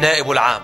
النائب العام.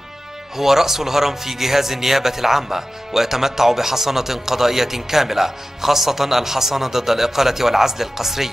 هو رأس الهرم في جهاز النيابة العامة ويتمتع بحصانة قضائية كاملة خاصة الحصانة ضد الإقالة والعزل القسري.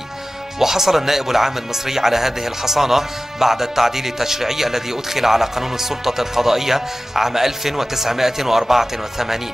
وحصل النائب العام المصري على هذه الحصانة بعد التعديل التشريعي الذي أدخل على قانون السلطة القضائية عام 1984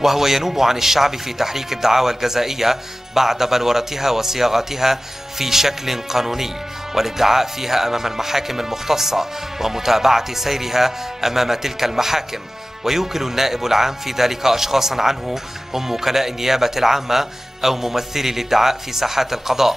وهو ينوب عن الشعب في تحريك الدعاوى الجزائية بعد بلورتها وصياغتها في شكل قانوني. والادعاء فيها أمام المحاكم المختصة ومتابعة سيرها أمام تلك المحاكم. ويوكل النائب العام في ذلك اشخاصا عنه هم وكلاء النيابة العامة أو ممثلي الادعاء في ساحات القضاء.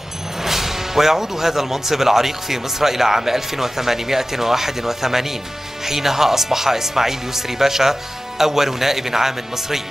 ويعود هذا المنصب العريق في مصر إلى عام 1881 حينها أصبح إسماعيل يسري باشا أول نائب عام مصري.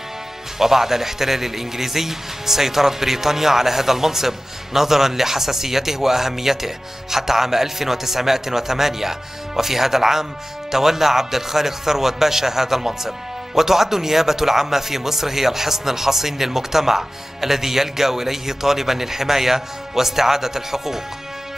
وبعد الاحتلال الإنجليزي سيطرت بريطانيا على هذا المنصب نظرا لحساسيته وأهميته حتى عام 1908 وفي هذا العام تولى عبد الخالق ثروت باشا هذا المنصب. وتعد النيابة العامة في مصر هي الحصن الحصين للمجتمع الذي يلجأ إليه طالبا للحماية واستعادة الحقوق.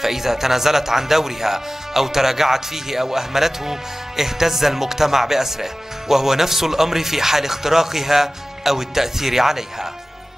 فإذا تنازلت عن دورها أو تراجعت فيه أو أهملته اهتز المجتمع بأسره. وهو نفس الأمر في حال اختراقها أو التأثير عليها.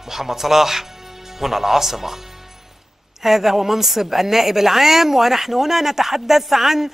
محمد صلاح هنا العاصمة. هذا هو منصب النائب العام ونحن هنا نتحدث عن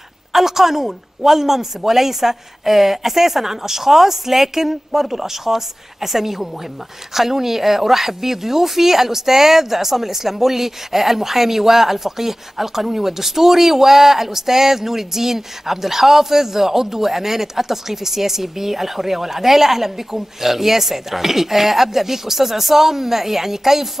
القانون والمنصب وليس آه، أساسا عن أشخاص لكن برضو الأشخاص أساميهم مهمة. خلوني آه، أرحب بضيوفي الأستاذ عصام الإسلامبولي آه، المحامي والفقيه القانوني والدستوري والأستاذ نور الدين عبد الحافظ عضو أمانة التثقيف السياسي بالحرية والعدالة. أهلا بكم أهلاً. يا سادة. آه، أبدأ بك أستاذ عصام يعني كيف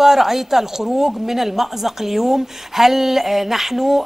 رأيت الخروج من المأزق اليوم؟ هل نحن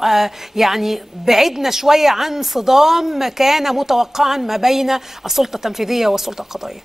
يعني بعدنا شوية عن صدام كان متوقعا ما بين السلطة التنفيذية والسلطة القضائية.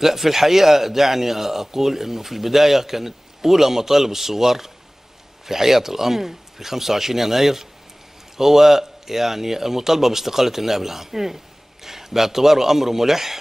لا في الحقيقة دعني أقول أنه في البداية كانت أولى مطالب الثوار في حقيقة الأمر في 25 يناير هو يعني المطالبة باستقالة النائب العام. باعتباره أمر ملح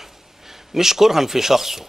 مش كرها في شخصه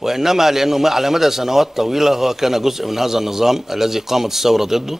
وإنما لأنه ما- على مدى سنوات طويلة هو كان جزء من هذا النظام الذي قامت الثورة ضده.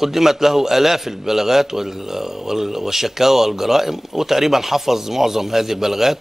قدمت له آلاف البلاغات وال- وال- والشكاوى والجرائم وتقريبا حفظ معظم هذه البلاغات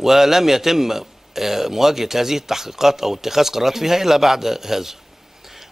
ولم يتم آه، مواجهة هذه التحقيقات أو اتخاذ قرارات فيها إلا بعد هذا.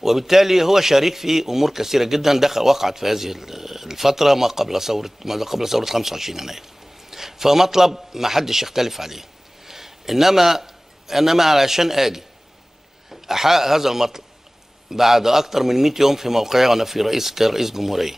وبالتالي هو شريك في أمور كثيرة جدا دخل وقعت في هذه الفترة ما قبل ثورة ما قبل ثورة 25 يناير. فمطلب ما حدش يختلف عليه. إنما إنما علشان آجي أحقق هذا المطلب بعد أكثر من 100 يوم في موقعي وأنا في رئيس كرئيس جمهورية.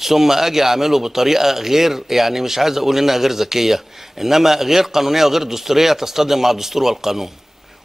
ثم أجي أعمله بطريقة غير يعني مش عايز أقول إنها غير ذكية إنما غير قانونية وغير دستورية تصطدم مع الدستور والقانون.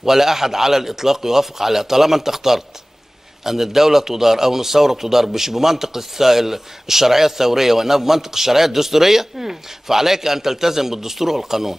ولا أحد على الإطلاق يوافق عليها طالما أنت اخترت أن الدولة تدار أو إن الثورة تدار مش بمنطق الشرعية الثورية وانما بمنطق الشرعية الدستورية فعليك أن تلتزم بالدستور والقانون.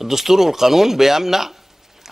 الدستور والقانون بيمنع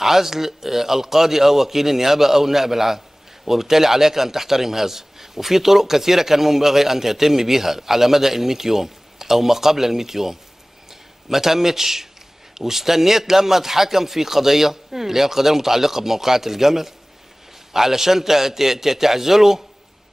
عزل آه، القاضي أو وكيل النيابة أو النائب العام. وبالتالي عليك أن تحترم هذا. وفي طرق كثيرة كان ينبغي أن يتم بها على مدى ال 100 يوم أو ما قبل ال 100 يوم. ما تمتش. واستنيت لما أتحكم في قضية اللي هي القضية المتعلقة بموقعة الجمل علشان تعزله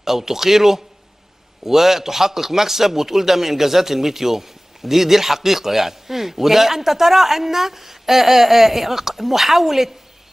أو تقيله وتحقق مكسب وتقول ده من إنجازات ال 100 يوم. دي دي الحقيقة يعني. يعني أنت ترى أن آه،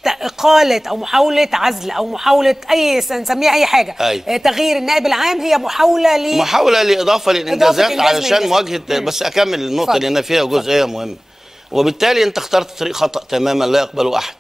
آه، آه، محاوله ت- إقالة أو محاولة عزل أو محاولة أي نسميها أي حاجة. أيوة. آه، تغيير النائب العام هي محاولة ل محاولة لإضافة للإنجازات إنجاز علشان. مواجهة بس أكمل النقطة اتفضل. لأن فيها جزئية مهمة. وبالتالي أنت اخترت طريق خطأ تماما لا يقبله أحد.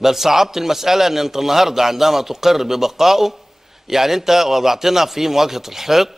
بل صعبت المسألة أن أنت النهاردة عندما تقر ببقائه يعني أنت وضعتنا في مواجهة الحيط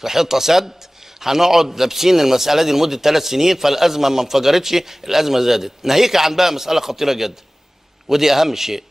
في حيطة سد هنقعد لابسين المسألة دي لمدة ثلاث سنين فالأزمة ما انفجرتش الأزمة زادت. ناهيك عن بقى مسألة خطيرة جدا. ودي أهم شيء.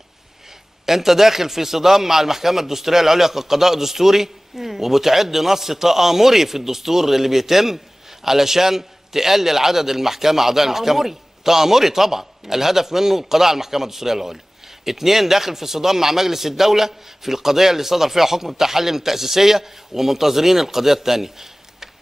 أنت داخل في صدام مع المحكمة الدستورية العليا كقضاء دستوري وبتعد نص تآمري في الدستور اللي بيتم علشان تقلل عدد المحكمة أعضاء المحكمة. تآمري. تآمري طبعا. الهدف منه القضاء على المحكمة الدستورية العليا. اتنين داخل في صدام مع مجلس الدولة في القضية اللي صدر فيها حكم التحلي من التأسيسية ومنتظرين القضية الثانية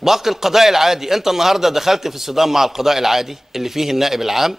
باقي القضاء العادي أنت النهارده دخلت في صدام مع القضاء العادي اللي فيه النائب العام.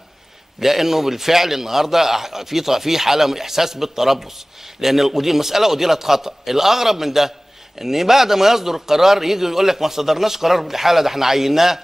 لأنه بالفعل النهارده في في حالة من احساس بالتربص. لأن ودي مساله اديرت خطا الأغرب من ده إن بعد ما يصدر القرار يجي يقول لك ما صدرناش قرار بالاحاله ده إحنا عيناه.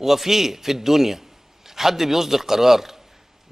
وفي في الدنيا حد بيصدر قرار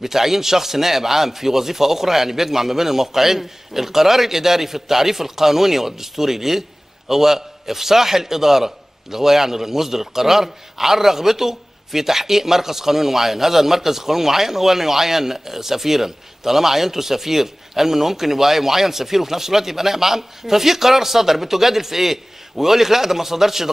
بتعيين شخص نائب عام في وظيفة أخرى يعني بيجمع ما بين الموقعين. القرار الإداري في التعريف القانوني والدستوري ليه هو إفصاح الإدارة اللي هو يعني مصدر القرار عن رغبته في تحقيق مركز قانوني معين. هذا المركز القانوني المعين هو انه يعين سفيرا. طالما عينته سفير هل من ممكن يبقى معين سفير وفي نفس الوقت يبقى نائب عام؟ ففي قرار صدر. بتجادل في إيه؟ ويقول لك لا ده ما صدرش ده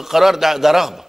القرار ده ده رغبة.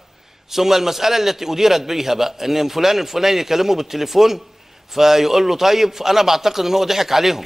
ثم المسألة التي أديرت بها بقى إن فلان الفلاني يكلمه بالتليفون فيقول له طيب أنا بعتقد إن هو ضحك عليهم.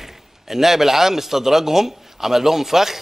النائب العام استدرجهم عمل لهم فخ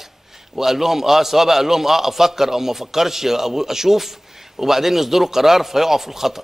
وقال لهم آه سواء بقى قال لهم آه أفكر أو ما أفكرش أو أشوف. وبعدين يصدروا قرار فيقعوا في الخطأ.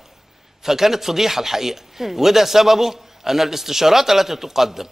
فكانت فضيحة الحقيقة. وده سببه أن الاستشارات التي تقدم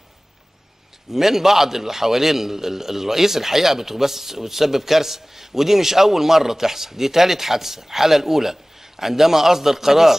من بعض اللي حوالين ال- ال- الرئيس الحقيقة بت- بس بتسبب كارثة. ودي مش أول مرة تحصل. دي ثالث حادثة. الحالة الأولى عندما أصدر قرار.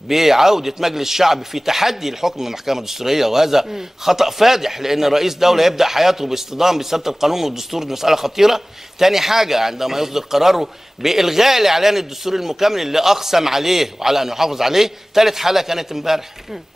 بعودة مجلس الشعب في تحدي الحكم من المحكمة الدستورية وهذا خطأ فادح لأن رئيس دولة يبدأ حياته باصطدام بسبب القانون والدستور دي مسألة خطيرة. تاني حاجة عندما يصدر قراره بإلغاء الإعلان الدستوري المكمل اللي أقسم عليه وعلى أن يحافظ عليه ثالث حالة كانت امبارح.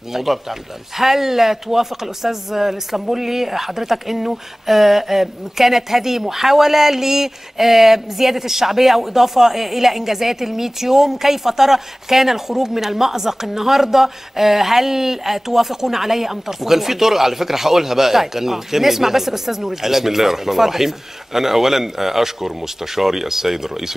الموضوع بتاع الأمس. هل توافق الأستاذ الإسلامبولي حضرتك إنه آه، آه، كانت هذه محاولة لزيادة الشعبية أو إضافة آه، إلى إنجازات ال100 يوم؟ كيف ترى كان الخروج من المأزق النهارده؟ آه، هل توافقون عليه أم ترفضون؟ وكان في طرق على فكرة هقولها بقى طيب، كان آه. نسمع بس الأستاذ نور الدين. بسم الله. الرحمن. الرحيم. أنا أولا أشكر مستشاري السيد الرئيس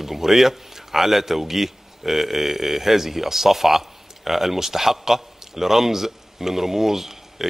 الجمهورية على توجيه آه، آه، آه، هذه الصفعة آه، المستحقة لرمز من رموز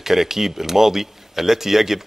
كراكيب الماضي التي يجب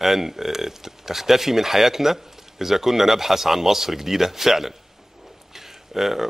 أن ت- تختفي من حياتنا إذا كنا نبحث عن مصر جديدة فعلا.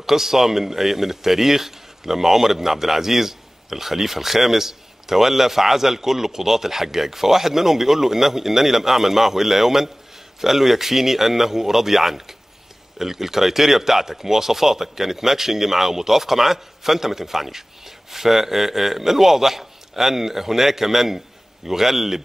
قصة من من التاريخ لما عمر بن عبد العزيز الخليفة الخامس تولى فعزل كل قضاة الحجاج. فواحد منهم بيقول له إنه إنني لم أعمل معه إلا يوما فقال له يكفيني أنه رضي عنك. ال- ال criteria بتاعتك مواصفاتك كانت matching معاه ومتوافقة معاه فأنت ما تنفعنيش. فمن الواضح أن هناك من يغلب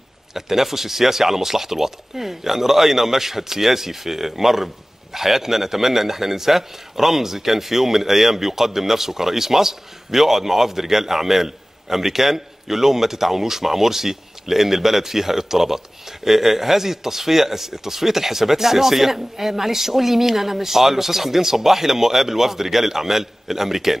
التنافس السياسي على مصلحة الوطن. يعني رأينا مشهد سياسي في مر بحياتنا نتمنى إن إحنا ننساه. رمز كان في يوم من الأيام بيقدم نفسه كرئيس مصر بيقعد مع وفد رجال أعمال أمريكان يقول لهم ما تتعاونوش مع مرسي لأن البلد فيها اضطرابات. آه، آه، هذه التصفية تصفية الحسابات لا السياسية هنا آه، معلش قول لي مين أنا مش آه الأستاذ حمدين صباحي لما قابل وفد رجال الأعمال الأمريكان.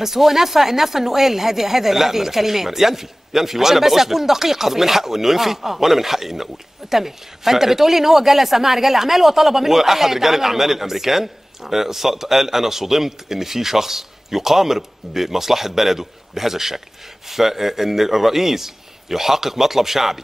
بس هو نفى نفى إنه قال هذه هذه لا هذه الكلمات. ما- ينفي ينفي عشان وأنا بس دقيقة حضر- في من. حقه إنه ينفي آه، آه. وأنا من حقي ان أقول. تمام. فأنت ف- بتقولي إن هو جلس مع رجال الأعمال وطلب منهم وأحد رجال الأعمال. الأمريكان آه، قال أنا صدمت إن في شخص يقامر بمصلحة بلده بهذا الشكل. فإن الرئيس يحقق مطلب شعبي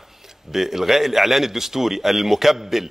بالغاء الإعلان الدستوري المكبل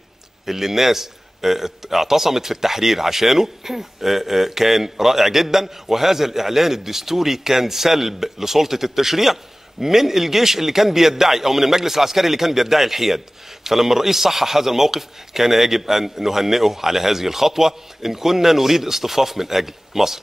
اللي الناس آه، اعتصمت في التحرير عشانه آه، آه، كان رائع جدا. وهذا الإعلان الدستوري كان سلب لسلطة التشريع من الجيش اللي كان بيدعي أو من المجلس العسكري اللي كان بيدعي الحياد. فلما الرئيس صحح هذا الموقف كان يجب أن نهنئه على هذه الخطوة إن كنا نريد اصطفاف من أجل مصر.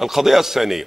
القضية الثانية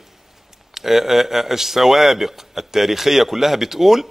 آه، آه، آه، السوابق التاريخية كلها بتقول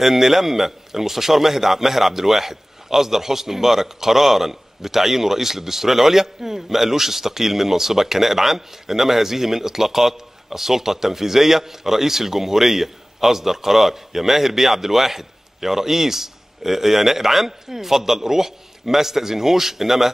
إن لما المستشار ماهر عبد الواحد أصدر حسني مبارك قرارا بتعيينه رئيس للدستورية العليا ما قالوش استقيل من منصبك كنائب عام إنما هذه من إطلاقات السلطة التنفيذية. رئيس الجمهورية أصدر قرار يا ماهر بيه عبد الواحد يا رئيس آه، يا نائب عام اتفضل روح. ما استأذنهوش إنما آه،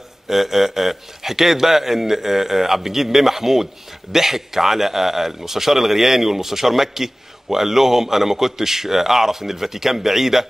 آه، آه، حكاية بقى إن آه، آه، عبد المجيد بيه محمود ضحك على آه، آه، المستشار الغرياني والمستشار مكي وقال لهم أنا ما كنتش آه، أعرف إن الفاتيكان بعيدة.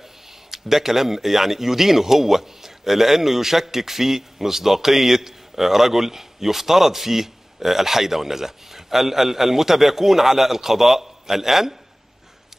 ده كلام يعني يدينه هو آه، لأنه يشكك في مصداقية آه، رجل يفترض فيه الحيدة والنزاهة. ال- ال- المتباكون على القضاء الآن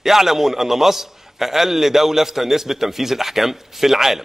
يعلمون أن مصر أقل دولة في نسبة تنفيذ الأحكام في العالم.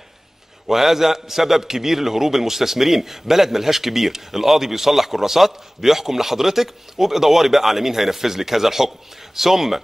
وهذا سبب كبير لهروب المستثمرين. بلد ملهاش كبير. القاضي بيصلح كراسات بيحكم لحضرتك وبدوري بقى على مين هينفذ لك هذا الحكم. ثم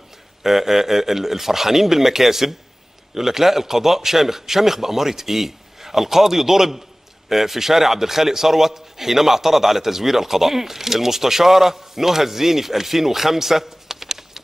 الفرحانين بالمكاسب يقول لك لا القضاء شامخ. شامخ بأمارة إيه؟ القاضي ضرب آه، في شارع عبد الخالق ثروت حينما اعترض على تزوير القضاء. المستشارة نهى الزيني في 2005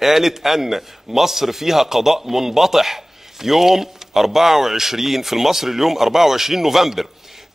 قالت أن مصر فيها قضاء منبطح يوم 24 في مصر اليوم 24 نوفمبر.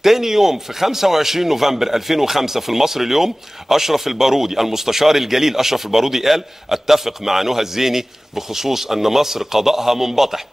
تاني يوم في 25 نوفمبر 2005 في المصري اليوم أشرف البارودي المستشار الجليل أشرف البارودي قال أتفق مع نهى الزيني بخصوص أن مصر قضاءها منبطح.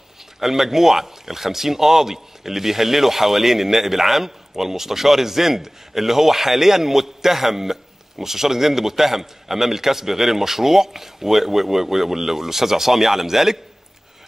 المجموعة ال 50 قاضي اللي بيهللوا حوالين النائب العام والمستشار الزند اللي هو حاليا متهم المستشار الزند متهم أمام الكسب غير المشروع و- و- و- وال- والأستاذ عصام يعلم ذلك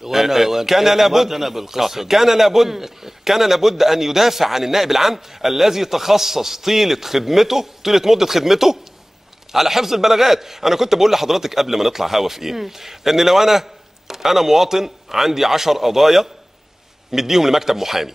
وأنا آه، وأنا كان ارتبطت لابد آه، دي. كان لابد كان لابد أن يدافع عن النائب العام الذي تخصص طيلة خدمته طيلة مدة خدمته على حفظ البلاغات. أنا كنت بقول لحضرتك قبل ما نطلع هوا في إيه؟ إن لو أنا أنا مواطن عندي عشر قضايا مديهم لمكتب محامي.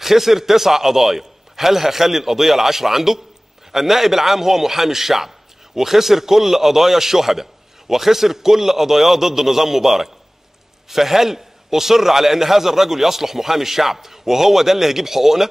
خسر تسع قضايا. هل هخلي القضية العشرة عنده؟ النائب العام هو محامي الشعب وخسر كل قضايا الشهداء وخسر كل قضاياه ضد نظام مبارك. فهل أصر على أن هذا الرجل يصلح محامي الشعب وهو ده اللي هيجيب حقوقنا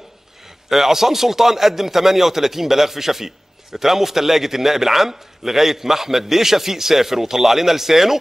آه، عصام سلطان قدم 38 بلاغ في شفيق اترموا في ثلاجه النائب العام لغاية ما أحمد بيه شفيق سافر وطلع لنا لسانه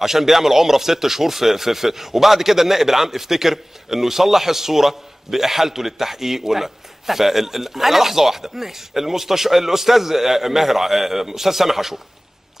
عشان بيعمل عمرة في ست شهور في, في, في وبعد كده النائب العام افتكر إنه يصلح الصورة بإحالته للتحقيق ولا طيب. طيب. فال... لحظة واحدة ماشي. المستش... الأستاذ ماهر آه، أستاذ سامح عاشور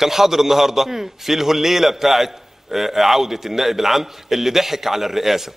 كان حاضر النهارده في الهليلة بتاعه عودة النائب العام اللي ضحك على الرئاسة.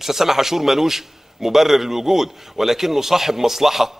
أستاذ سامح عاشور ملوش مبرر الوجود ولكنه صاحب مصلحة.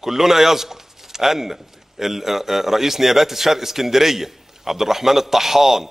كلنا يذكر أن آه، آه، رئيس نيابات شرق اسكندرية عبد الرحمن الطحان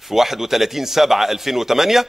في 31 7 2008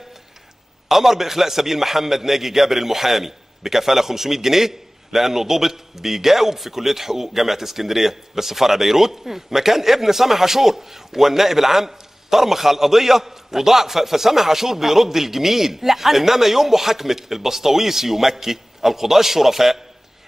أمر بإخلاء سبيل محمد ناجي جابر المحامي بكفالة 500 جنيه لأنه ضبط بيجاوب في كلية حقوق جامعة اسكندرية بس فرع بيروت. مكان ابن سامح عاشور والنائب العام طرمخ على القضية وضاع فسامح عاشور بيرد الجميل. لا، أنا- إنما يوم محاكمة البسطويسي ومكي القضاة الشرفاء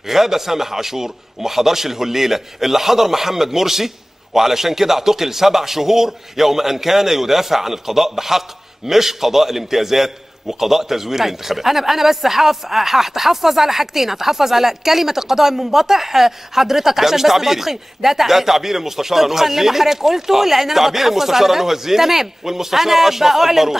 غاب سامح عاشور وما حضرش الهليلة اللي حضر محمد مرسي وعلشان كده اعتقل سبع شهور يوم أن كان يدافع عن القضاء بحق مش قضاء الامتيازات وقضاء تزوير طيب الانتخابات أنا أنا بس هتحفظ على حاجتين هتحفظ على كلمة القضاء المنبطح آه، حضرتك عشان بس تعبيري. ده, تع- ده تعبير المستشارة طبقاً نهى لما الزيني. حضرتك قلته آه، لأن أنا تعبير ده. نهى الزيني تمام والمستشار أنا البارودي.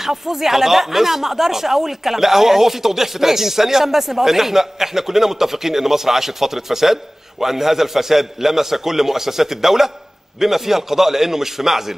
تحفظي على ده أنا. ما أقدرش آه. أقول الكلام لا هو. هو في توضيح في 30 ماشي، ثانية عشان بس نبقى إن. إحنا إحنا كلنا متفقين إن مصر عاشت فترة فساد وأن هذا الفساد لمس كل مؤسسات الدولة بما فيها القضاء لأنه مش في معزل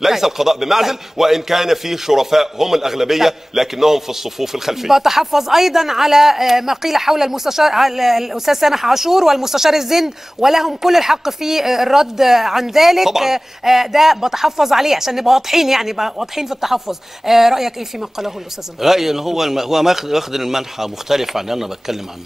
ليس طيب. القضاء بمعزل. وإن كان فيه شرفاء هم الأغلبية طيب. لكنهم في الصفوف الخلفية بتحفظ أيضا على آه، ما قيل حول المستشار على الأستاذ سامح عاشور والمستشار الزند ولهم كل الحق في آه، الرد آه، عن ذلك طبعاً. آه، آه، ده بتحفظ عليه عشان نبقى واضحين يعني واضحين في التحفظ آه، رأيك إيه فيما قاله الأستاذ رأيي ان هو الم... هو ماخد واخد المنحى مختلف عن اللي أنا بتكلم عنه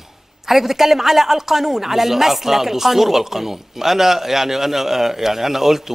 حضرتك بتتكلم على القانون على. المسلك الدستور القانون. والقانون. أنا يعني أنا آه، يعني أنا قلت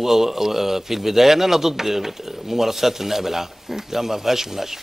في البداية إن أنا ضد ممارسات النائب العام. ده ما فيهاش مناقشة.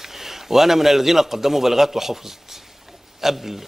وأنا من الذين قدموا بلاغات وحفظت قبل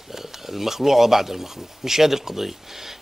المخلوع وبعد المخلوع. مش دي القضية.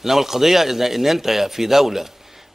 إنما القضية إن, أنت في دولة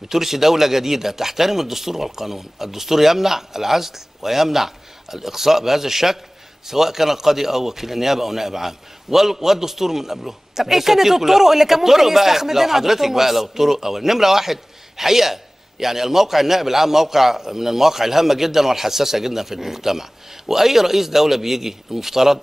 بترسي دولة جديدة تحترم الدستور والقانون. الدستور يمنع العزل ويمنع الإقصاء بهذا الشكل. سواء كان قاضي أو وكيل النيابة أو نائب عام. وال- والدستور من قبله. طب الدساتير كانت. الطرق اللي كان ممكن يستخدمها لو حضرتك بقى؟ لو الطرق أو نمرة واحد الحقيقة يعني الموقع النائب العام موقع من المواقع الهامة جدا والحساسة جدا في المجتمع. وأي رئيس دولة بيجي المفترض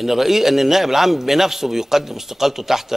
إن الرئيس إن النائب العام بنفسه بيقدم استقالته تحت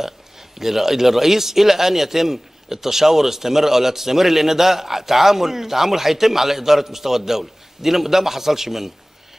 للر- للرئيس إلى أن يتم التشاور يستمر أو لا تستمر لأن ده تعامل تعامل هيتم على إدارة مستوى الدولة. دي ده ما حصلش منه.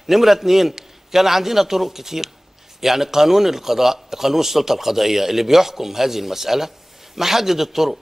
نمرة اتنين كان عندنا طرق كتير. يعني قانون القضاء قانون السلطة القضائية اللي بيحكم هذه المسألة محدد الطرق.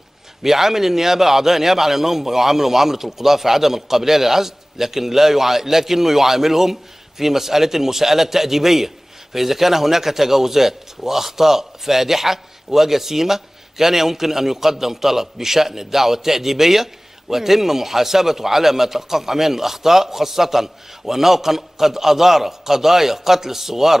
بيعامل النيابة أعضاء النيابة على أنهم يعاملوا معاملة القضاء في عدم القابلية للعزل لكن لا يع... لكنه يعاملهم في مسألة المساءلة التأديبية. فإذا كان هناك تجاوزات وأخطاء فادحة وجسيمة كان يمكن أن يقدم طلب بشأن الدعوة التأديبية ويتم محاسبته على ما تحقق من الأخطاء خاصة وأنه كان قد أدار قضايا قتل الثوار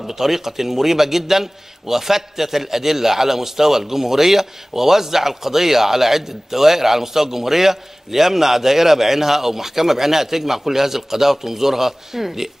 بطريقة مريبة جدا وفتت الأدلة على مستوى الجمهورية ووزع القضية على عدة دوائر على مستوى الجمهورية ليمنع دائرة بعينها أو محكمة بعينها تجمع كل هذه القضايا وتنظرها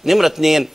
نمرة اثنين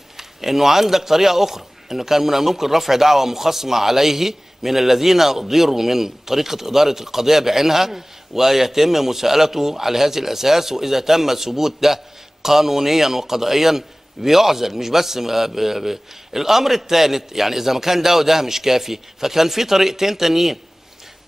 إنه عندك طريقة أخرى إنه كان من الممكن رفع دعوة مخاصمه عليه من الذين اضيروا من طريقة إدارة القضية بعينها ويتم مساءلته على هذا الأساس. وإذا تم ثبوت ده قانونيا وقضائيا بيعزل مش بس ب... ب... الأمر الثالث يعني إذا ما كان ده وده مش كافي فكان في طريقتين تانيين.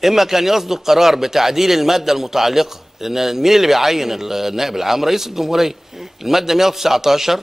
إما كان يصدر قرار بتعديل المادة المتعلقة لأن مين اللي بيعين النائب العام؟ رئيس الجمهورية. المادة 119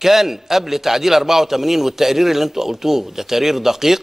كان قبل تعديل 84 والتقرير اللي أنتوا قلتوه ده تقرير دقيق.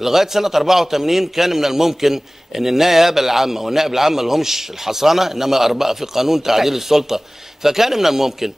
لغاية سنة 84 كان من الممكن إن النيابه العامه والنائب العام ما لهمش الحصانة إنما في قانون تعديل السلطة. فكان من الممكن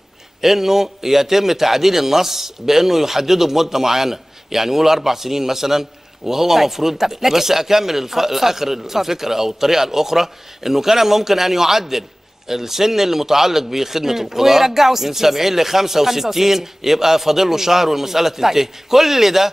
إنه يتم تعديل النص بإنه يحدده بمدة معينة. يعني يقول أربع سنين مثلا وهو طيب، مفروض طب لكن- بس أكمل الف... آه، اتفضل. الفكرة أو الطريقة الأخرى إنه كان ممكن أن يعدل السن المتعلق بخدمة القضاء من 60 70 ل 65 65. يبقى فاضل له شهر والمسألة طيب. تنتهي. كل ده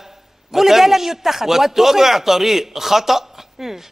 كل ده. لم يتخذ، واتبع طريق خطأ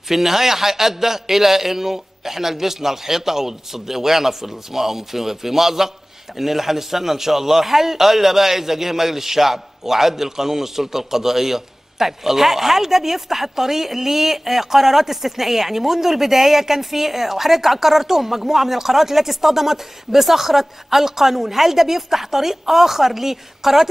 في النهاية هيؤدى إلى إنه إحنا لبسنا الحيطة أو وقعنا في في مأزق إن اللي هنستنى إن شاء الله هل- ألا بقى إذا جه مجلس الشعب وعدل قانون السلطة القضائية طيب هل, ده بيفتح الطريق لقرارات استثنائية؟ يعني منذ البداية كان في آه، وحضرتك كررتهم مجموعة من القرارات التي اصطدمت بصخرة القانون. هل ده بيفتح طريق آخر لقرارات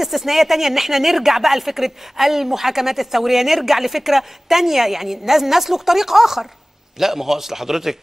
استثنائية تانية إن إحنا نرجع بقى لفكرة المحاكمات الثورية نرجع لفكرة تانية؟ يعني نس- نسلك طريق آخر. لا ما هو أصل حضرتك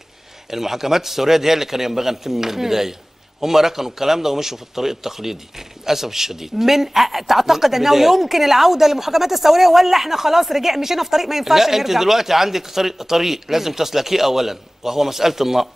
المحاكمات الثورية دي هي اللي كان ينبغي أن تتم من البداية. هم ركنوا الكلام ده ومشوا في الطريق التقليدي للأسف الشديد. من تعتقد من إنه بداية. يمكن العودة للمحاكمات الثوريه ولا إحنا خلاص رجع مشينا في طريق ما ينفعش لا أنت دلوقتي عندك طريق, طريق لازم تسلكيه اولا وهو مسألة النقد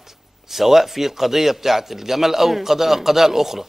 سواء في القضية بتاعة الجمل أو القضايا القضايا الأخرى.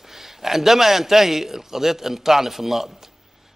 عندما ينتهي قضيه الطعن في النقد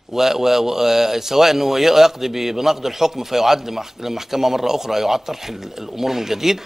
وسواء إنه يقضي بنقد الحكم فيعد مح- للمحكمة مرة أخرى يعاد طرح الأمور من جديد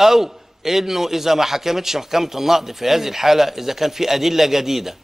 أو إنه إذا ما حكمتش محكمة النقد في هذه الحالة إذا كان في أدلة جديدة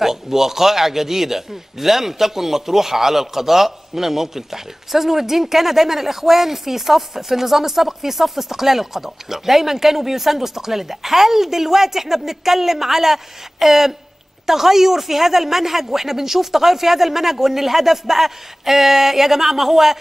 طيب. بوقائع جديدة لم تكن مطروحة على القضاء من الممكن تحريرها أستاذ نور الدين كان دايما الإخوان في صف في النظام السابق في صف استقلال القضاء. نعم. دايما كانوا بيساندوا استقلال ده. هل دلوقتي إحنا بنتكلم على آه تغير في هذا المنهج وإحنا بنشوف تغير في هذا المنهج وإن الهدف بقى آه يا جماعة ما هو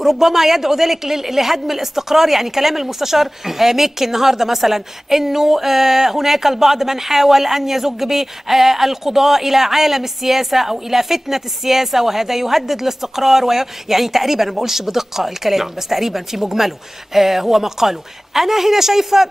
ربما يدعو ذلك لهدم الاستقرار يعني كلام المستشار آه ميكي النهارده مثلا إنه آه هناك البعض من حاول أن يزج بالقضاء إلى عالم السياسة أو إلى فتنة السياسة وهذا يهدد الاستقرار وي... يعني تقريبا ما بقولش بدقة الكلام نعم. بس تقريبا في مجمله آه هو ما قاله أنا هنا شايفة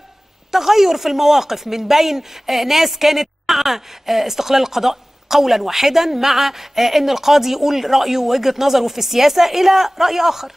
تغير في المواقف من بين ناس كانت مع آه استقلال القضاء قولا واحدا مع آه إن القاضي يقول رأيه ووجهه نظره في السياسة إلى رأي آخر.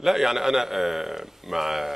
لا يعني أنا آه، مع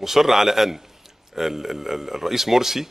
مصر على أن ال- ال- ال- الرئيس مرسي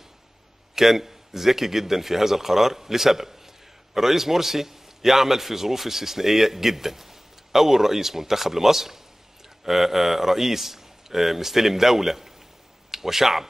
كان ذكي جدا في هذا القرار لسبب. الرئيس مرسي يعمل في ظروف استثنائية جدا. أول رئيس منتخب لمصر رئيس مستلم دولة وشعب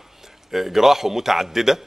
جراحه متعددة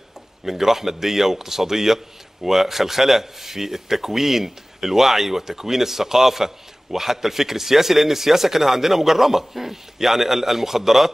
من جراح مادية واقتصادية وخلخلة في التكوين الوعي وتكوين الثقافة وحتى الفكر السياسي لأن السياسة كانت عندنا مجرمة. يعني ال- المخدرات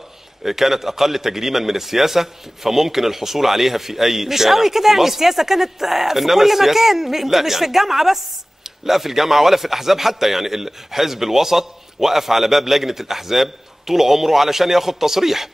كانت أقل تجريما من السياسة فممكن الحصول عليها في أي مش شارع قوي كده في يعني. السياسة كانت آه، في كل السياسة- مكان. مش في يعني- الجامعة بس. لا في الجامعة ولا في الأحزاب حتى. يعني ال- حزب الوسط وقف على باب لجنة الأحزاب طول عمره علشان ياخد تصريح.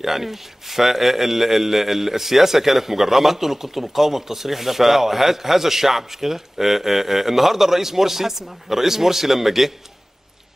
يعني. فالسياسه كانت مجرمة. أنتوا اللي كنتوا بتقاوموا التصريح ده بتاعه. فهذا الشعب. مش كده؟ آه، آه، آه، النهارده الرئيس مرسي. الرئيس مرسي لما جه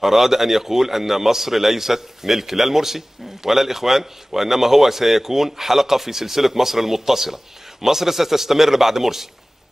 أراد أن يقول أن مصر ليست ملك لا المرسي ولا الإخوان وإنما هو سيكون حلقة في سلسلة مصر المتصلة. مصر ستستمر بعد مرسي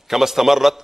كما استمرت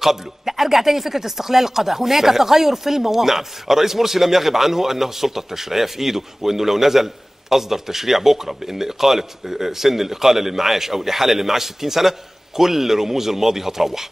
قبله. لا أرجع تاني فكرة استقلال القضاء. هناك فه- تغير في المواقف. نعم. الرئيس مرسي لم يغب عنه أنه السلطة التشريعية في إيده وأنه لو نزل أصدر تشريع بكرة بإن إقالة سن الإقالة للمعاش أو الإحالة للمعاش 60 سنة كل رموز الماضي هتروح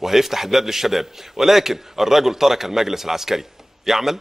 وهيفتح الباب للشباب. ولكن الرجل ترك المجلس العسكري يعمل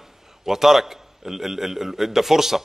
وترك إدى فرصة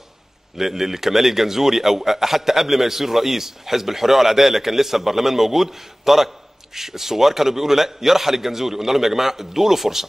لكمال الجنزوري أو حتى قبل ما يصير رئيس حزب الحرية والعدالة كان لسه البرلمان موجود ترك الثوار كانوا بيقولوا لا يرحل الجنزوري. قلنا لهم يا جماعة ادوا له فرصة.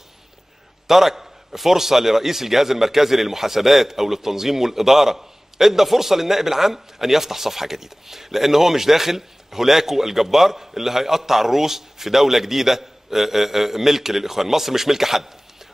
ترك فرصة لرئيس الجهاز المركزي للمحاسبات أو للتنظيم والإدارة. ادى فرصة للنائب العام أن يفتح صفحة جديدة لأن هو مش داخل هلاكو الجبار اللي هيقطع الروس في دولة جديدة آه، آه، آه، ملك للإخوان. مصر مش ملك حد.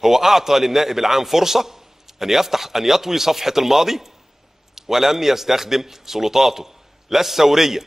هو أعطى للنائب العام فرصة أن يفتح أن يطوي صفحة الماضي ولم يستخدم سلطاته لا الثورية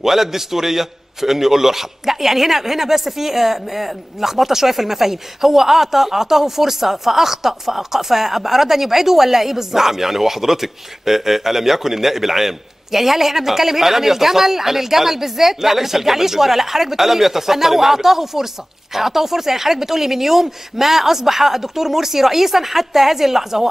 ولا الدستورية في إنه يقول له ارحل. لا يعني هنا هنا بس في آه، آه، لخبطة شوية في المفاهيم. هو أعطى أعطاه فرصة فأخطأ فأراد أن يبعده ولا إيه بالظبط؟ نعم يعني هو حضرتك آه، ألم يكن النائب العام؟ يعني هل إحنا بنتكلم هنا عن الجمل عن الجمل بالذات؟ لا، ما ليس الجمل ترجعليش بالذات. ورا. لا حضرتك بتقولي إنه أعطاه فرصة. أعطاه فرصة. يعني حضرتك بتقولي من يوم ما أصبح الدكتور مرسي رئيسا حتى هذه اللحظة. هو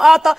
أعطى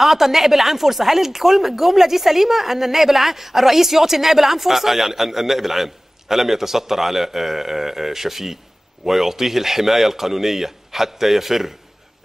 أعطى النائب العام فرصة. هل الجملة دي سليمة؟ أن النائب العام الرئيس يعطي النائب العام فرصة؟ يعني الن- النائب العام. ألم يتستر على آه، آه، آه، شفيق ويعطيه الحماية القانونية حتى يفر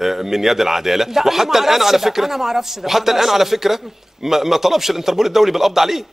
من يد العدالة وحتى الآن على ده، فكرة أنا ما أعرفش ده، وحتى الآن على. فكرة ما, ما طلبش الانتربول الدولي بالقبض عليه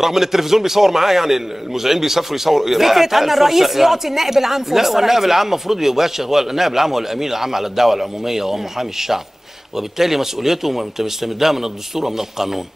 رغم إن التلفزيون بيصور معاه يعني المذيعين بيسافروا يصوروا فكرة أن الرئيس يعني. يعطي النائب العام فرصة لا والنائب إيه؟ العام المفروض يباشر هو النائب العام هو الامين العام على الدعوة العمومية وهو محامي الشعب وبالتالي مسؤوليته مستمدها من الدستور ومن القانون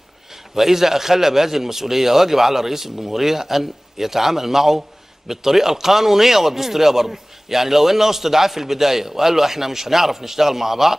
فإذا أخل بهذه المسؤولية واجب على رئيس الجمهورية أن يتعامل معه بالطريقة القانونية والدستورية برضه. يعني لو إنه استدعاه في البداية وقال له إحنا مش هنعرف نشتغل مع بعض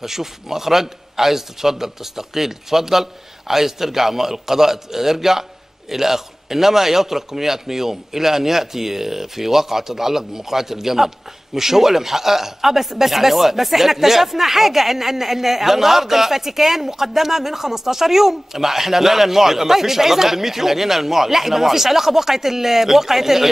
فشوف مخرج عايز تتفضل تستقيل تتفضل عايز ترجع القضاء يرجع إلى آخره. إنما يترك 100 يوم إلى أن يأتي في واقعة تتعلق بموقعه الجمل. مش هو اللي محققها. آه بس بس يعني بس بس إحنا اكتشفنا حاجة إن إن إن أوراق النهاردة- الفاتيكان مقدمة من 15 يوم. ما إحنا نعم، لنا المعلن يبقى ما طيب، فيش علاقة بال 100 إحنا يوم لنا المعلن لا يبقى ما فيش معلن. علاقة بواقعة ال- بواقعة الجمل.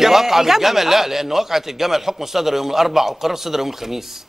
بالجمل آه. لا لأن واقعة الجمل الحكم صدر يوم الأربعاء والقرار صدر يوم الخميس.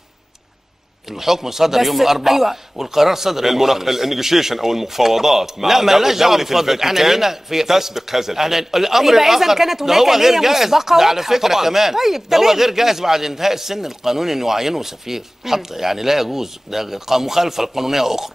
الحكم صدر يوم الأربعاء أيوة. والقرار صدر يوم المناق... الخميس. النيجوشيشن أو المفاوضات مع لا ما دولة الفاتيكان في تسبق هذا الكلام. الأمر يبقى الآخر كانت هناك مسبقة ده على. فكرة طبعاً. كمان. طيب، ده هو. غير جاهز بعد انتهاء السن القانوني انه يعينه سفير حتى يعني لا يجوز. ده مخالفة لقانونية أخرى.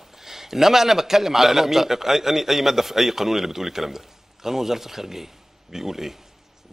إنما أنا بتكلم على لا لا مين اي اي أي مادة في أي قانون اللي بتقول الكلام ده؟ قانون وزارة الخارجية. بيقول إيه؟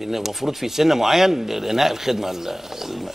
المفروض في سن معين لإنهاء الخدمة ال- ال-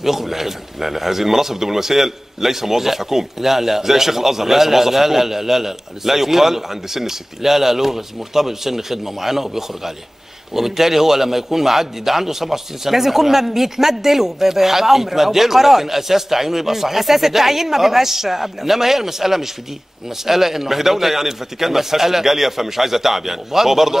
بيخرج لا لا لا هذه المناصب الدبلوماسية ليس موظف حكومي. لا لا زي لا شيخ لا الأزهر لا ليس لا موظف لا حكومي. لا لا لا لا لا السفير يقال عند سن الستين. لا لا له مرتبط بسن خدمة معينة وبيخرج عليها. وبالتالي هو لما يكون معدي ده عنده 67 سنة لازم يكون م- بيتمد له ب- ب- حد بأمر أو بقرار. لكن أساس تعيينه يبقى صحيح البداية. التعيين ما بيبقاش قبل. إنما هي المسألة مش في دي. المسألة إنه ما هي دولة يعني الفاتيكان ما فيهاش جالية فمش عايزة تعب يعني. هو برضه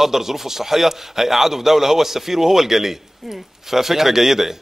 قدر ظروفه الصحية هيقعده في دولة هو السفير وهو الجاليه ففكرة يعني- جيدة يعني.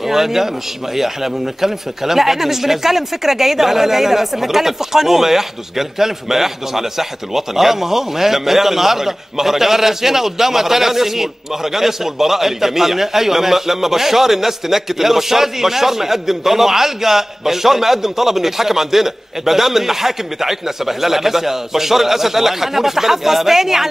هو ده مش هي إحنا بنتكلم في كلام لا إحنا مش. بنتكلم فكرة جيدة لا ولا لا لا, جيدة لا بس بنتكلم في قانون هو ما يحدث جد في ما. يحدث على ساحة الوطن آه جد ما هو ما لما أنت النهارده مهرجان- اسمه- قدامها مهرجان ثلاث سنين مهرجان اسمه البراءة للجميع أيوه لما ماشي. لما. بشار الناس تنكت إن بشار بشار. مقدم طلب المعالجة بشار مقدم طلب إنه يتحكم عندنا ما دام المحاكم بتاعتنا سبهللة كده بشار الاسد قال لك هتموني في البلد بتحفظ تاني. على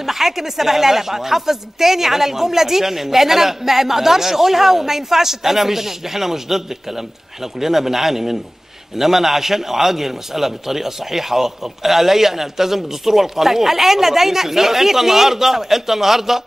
المحاكم السبهللة. بتحفظ تاني على. الجملة دي لأن أنا ما أقدرش اقولها وما ينفعش مش. إحنا مش ضد الكلام ده إحنا كلنا بنعاني منه انما أنا عشان اواجه المسألة بطريقة صحيحة و- علي أن ألتزم بالدستور والقانون طيب الآن لدينا في أنت النهارده. أنت النهارده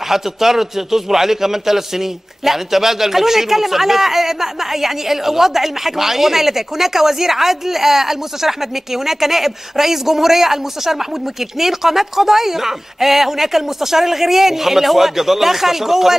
هتضطر تصبر عليه كمان ثلاث سنين. لا. يعني انت بدل ما خلونا نتكلم على آه، ما ما يعني وضع المحاكم. وما إلى ذلك. هناك وزير عدل آه، المستشار أحمد مكي. هناك نائب رئيس جمهورية المستشار محمود مكي. اثنين قامات قضائيه نعم. آه، هناك المستشار الغرياني محمد اللي هو دخل جوه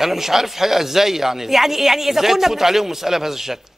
أنا مش عارف حقيقه إزاي يعني. يعني يعني إذا كنا تفوت عليهم مسألة بهذا الشكل؟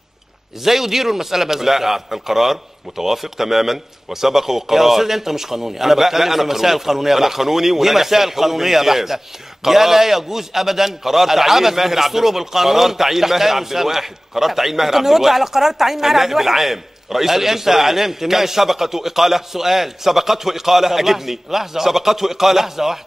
إزاي يديروا المسألة بهذا لا القرار متوافق تماما وسبقه يا قرار أستاذ أنت مش قانوني أنا لا، بتكلم أنا في مسائل قانوني. قانونية أنا بحتة. قانوني دي مسائل قانونية. بحتة قرار- يا لا يجوز ابدا قرار تعيين ماهر عبد وبالقانون قرار تعيين ماهر عبد. الواحد قرار تعيين ماهر عبد نرد الواحد على قرار تعيين ماهر عبد الواحد العام رئيس هل أنت الدستورية. علمت كان. سبقته إقالة سؤال سبقته إقالة أجبني لحظة- لحظة. سبقته إقالة لحظة واحدة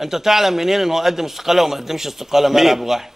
أنت تعلم منين ان هو قدم استقالة وما قدمش استقالة ماهر؟ عبد الواحد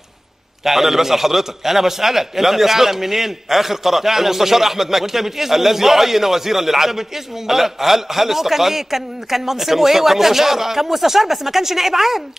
أنا اللي منين؟ بسأل حضرتك أنا بسألك أنت لم يسبق تعلم منين آخر قرار تعلم المستشار منين؟ أحمد مكي الذي مبارك. عين وزيرا للعدل أنت بتقيس مبارك. هل هل هو كان استقال إيه كان كان منصبه إيه كان وقتها؟ مستشار. كان مستشار بس ما كانش نائب عام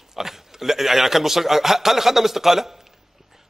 لا، يعني كان مستشار قال قدم استقالة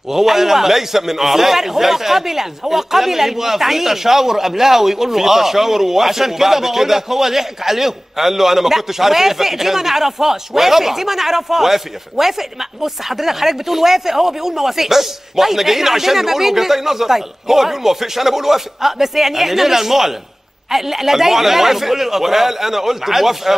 وهو أيوة. لما ليس من أعراض هو قبل هو قبل التعيين في تشاور قبلها ويقول له في آه تشاور ووافق عشان كده بقول كده- لك هو ضحك عليهم قال له أنا ما لا، كنتش عارف إيه وافق دي ما. نعرفهاش. وافق دي ما نعرفهاش وافق يا فندم. وافق بص حضرتك حضرتك بتقول وافق هو بيقول ما وافقش بس ما إحنا جايين عشان نقول وجهتي نظر طيب هو بيقول ما وافقش أنا بقول وافق آه بس يعني يعني إحنا مش المعلن آه، لا- لدي المعلن وافق. وقال أنا قلت موافقة.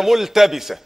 ملتبسة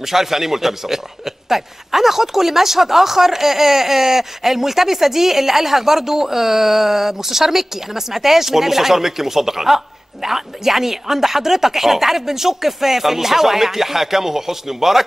مش عارف يعني إيه ملتبسة بصراحة طيب أنا اخدكم لمشهد آخر آه، آه، آه، الملتبسة دي اللي قالها برضو آه، مستشار مكي أنا ما سمعتهاش من والمستشار. مكي مصدق عنه ع- يعني عند حضرتك إحنا آه. أنت عارف بنشك في في المستشار الهوا مكي يعني حاكمه حسني مبارك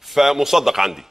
فمصدق عندي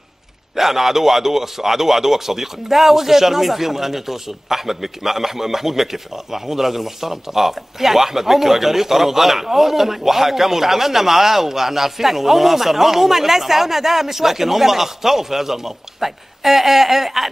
لا أنا عدو عدو عدو عدوك صديقك ده وجهة مستشار نظر مين فيهم. أنهي تقصد؟ أحمد مكي محمود مكي آه، محمود راجل محترم طبعا آه يعني واحمد مكي. راجل محترم نعم عموماً. وحاكمه تعاملنا. معاه وإحنا عارفين طيب، عموماً- عموماً ليس هنا ده مش وقت لكن هم. أخطأوا في هذا الموقف طيب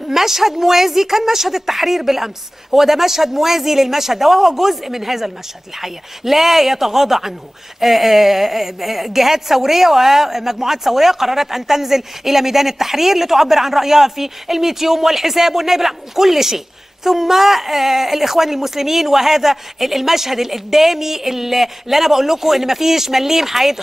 مشهد موازي كان مشهد التحرير بالأمس. هو ده مشهد موازي للمشهد ده وهو جزء من هذا المشهد الحقيقة. لا يتغاضى عنه. آه، آه، آه، جهات ثورية ومجموعات ثورية قررت أن تنزل إلى ميدان التحرير لتعبر عن رأيها في ال يوم والحساب والنائب كل شيء. ثم آه الإخوان المسلمين وهذا ال- المشهد القدامي اللي أنا بقول لكم إن مفيش مليم هيد-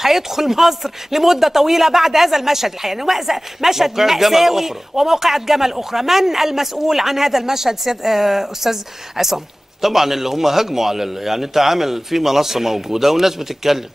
هيدخل مصر لمدة طويلة بعد هذا المشهد الحقيقة. إنه مأس- مشهد مأساوي. وموقعة جمل أخرى. من المسؤول عن هذا المشهد سيد آه أستاذ عصام؟ طبعا اللي هم هجموا على يعني أنت عامل في منصة موجودة والناس بتتكلم.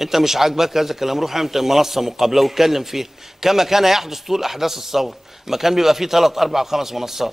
أنت مش عاجبك هذا الكلام روح اعمل منصة مقابلة واتكلم فيها. كما كان يحدث طول أحداث الثورة. ما كان بيبقى فيه ثلاث أربع خمس منصات.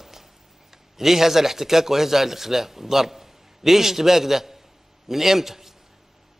ليه هذا الاحتكاك وهذا الاخلاف الضرب ليه اشتباك ده؟ من إمتى؟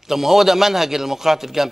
طب ما هو ده منهج موقعة الجمل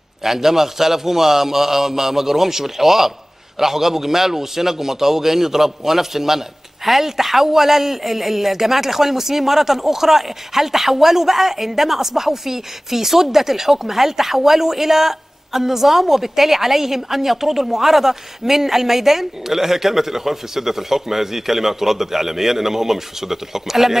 عندما اختلفوا ما ما, ما, جرهمش بالحوار. راحوا جابوا جمال وسنج ومطاوه جايين يضربوا. هو نفس المنهج. هل تحول ال- ال- ال- جماعة الإخوان المسلمين مرة أخرى؟ هل تحولوا بقى عندما أصبحوا في في سدة الحكم؟ هل تحولوا إلى النظام وبالتالي عليهم أن يطردوا المعارضة من الميدان؟ لا هي كلمة الإخوان في سدة الحكم هذه كلمة تردد إعلاميا إنما هم مش في سدة الحكم لما حاليا.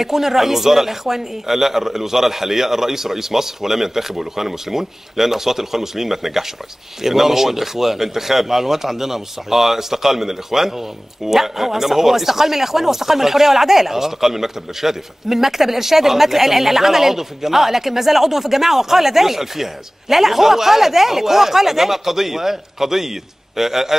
يكون الرئيس الوزارة من الإخوان إيه؟ لا الر- الوزارة الحالية الرئيس رئيس مصر ولم ينتخبه الإخوان المسلمون لأن أصوات الإخوان المسلمين ما تنجحش الرئيس. يبقى هو الإخوان. انتخاب. معلومات عندنا مش صحيحة. آه استقال من الإخوان. هو- و... لا هو, إنما هو رئيس استقال من. الإخوان هو هو استقال من. الحرية والعدالة. استقال من مكتب الإرشاد يا فندم من مكتب الإرشاد آه، العمل. آه لكن ما زال عضوا في الجماعة وقال ذلك. يسأل فيها هذا. لا لا هو هو قال قال- ذلك. هو قال. ذلك قضية قضية آه، آه،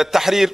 التحرير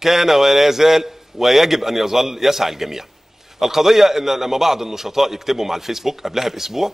كان ولا يزال ويجب أن يظل يسعى الجميع. القضية إن لما بعض النشطاء يكتبوا مع الفيسبوك قبلها بأسبوع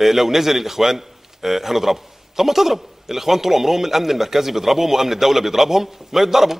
آه، لو نزل الإخوان هنضربهم. طب ما تضرب الإخوان طول عمرهم الأمن المركزي بيضربهم وأمن الدولة بيضربهم ما يتضربوا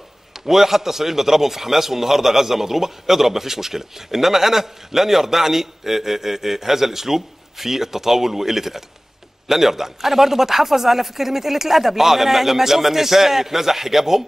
وحتى إسرائيل بتضربهم في حماس والنهاردة غزة مضروبة اضرب مفيش مشكلة إنما أنا لن يردعني هذا الأسلوب في التطاول وقلة الأدب لن يردعني. أنا برضو بتحفظ على كلمة قلة الأدب لأن أنا لما يعني لما, ما لما النساء يتنزع حجابهم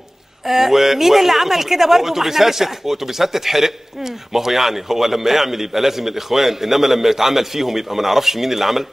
آه، مين اللي عمل كده إحنا وأتوبيسات واتوبيسات تتحرق. ما هو يعني هو لما يعمل يبقى لازم الإخوان إنما لما يتعمل فيهم يبقى ما نعرفش مين اللي عمل.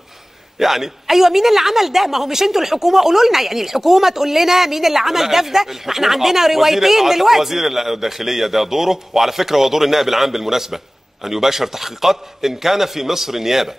يعني أيوه مين اللي عمل ده؟ ما هو مش أنتوا الحكومة قولوا لنا. يعني الحكومة تقول لنا مين اللي عمل ده في ده؟ ما إحنا عندنا آه، روايتين آه، دلوقتي. وزير الداخلية ده دوره وعلى فكرة هو دور النائب العام بالمناسبة أن يباشر تحقيقات إن كان في مصر نيابة.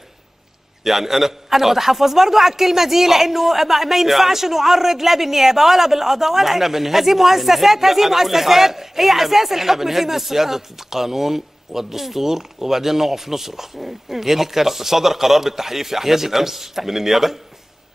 يعني أنا أنا آه. بتحفظ برضو على الكلمة دي لأنه ما, ما ينفعش نعرض لا بالنيابة ولا بالقضاء ولا هذه مؤسسات هذه مؤسسات. هي أساس إحنا الحكم في مصر. سياده آه. القانون والدستور وبعدين نقف نصرخ. هي دي الكارثه صدر قرار بالتحقيق في أحداث الأمس. من النيابة؟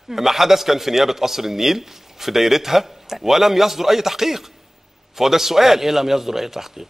ما حدث كان في نيابة قصر النيل في دايرتها ولم يصدر أي تحقيق. فهو ده يعني السؤال إيه لم يصدر أي تحقيق؟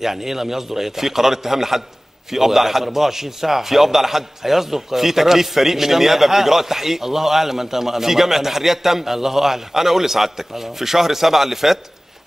يعني إيه لم يصدر أي في تحقيق؟ قرار اتهام لحد؟ في قبض على حد. 24 ساعة في قبض على حد. هيصدر في. تكليف فريق مش من يحقق. بإجراء التحقيق. الله أعلم أنت ما أنا في جمع تحريات تم. الله أعلم. أنا أقول لسعادتك. في شهر سبعة اللي فات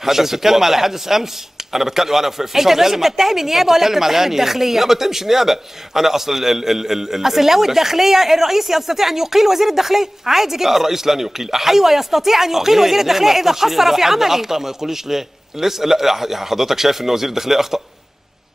مش حدث بتتكلم على حادث أمس؟ أنا بتكلم أنا في, أنت بتتكلم- بتتهم النيابة ولا بتتهم؟ الداخلية؟ لا ما تمشي النيابة. أنا أصل ال ال ال ال أصل لو ال- الداخليه الرئيس يستطيع أن يقيل وزير الداخلية. عادي لا جدا الرئيس لن يقيل. احد أيوه يستطيع أن يقيل وزير ليه الداخليه إذا؟ قصر في عمله. أخطأ ما يقوليش ليه؟ لسه لا حضرتك شايف إن وزير الداخلية أخطأ؟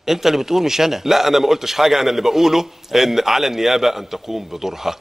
انت اللي بتقول مش أنا. لا أنا ما قلتش حاجة أنا اللي بقوله إن على النيابة أن تقوم بدورها.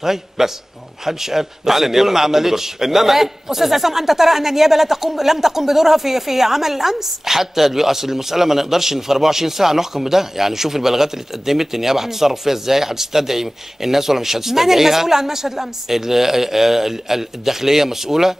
طيب. بس. محدش قال. بس على النيابة ما تقوم عملتش. إنما آه، أستاذ عصام أنت ترى أن النيابة لا تقوم لم تقم بدورها في في عمل الأمس؟ حتى أصل المسألة ما نقدرش في 24 ساعة نحكم بده. يعني شوف البلاغات اللي اتقدمت النيابة هتتصرف فيها إزاي؟ هتستدعي الناس ولا مش من هتستدعيها؟ المسؤول عن مشهد الأمس؟ ال- ال- ال- الداخلية مسؤولة.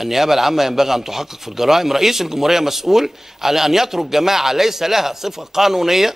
النيابة العامة ينبغي أن تحقق في الجرائم. رئيس الجمهورية مسؤول على أن يترك جماعة ليس لها صفة قانونية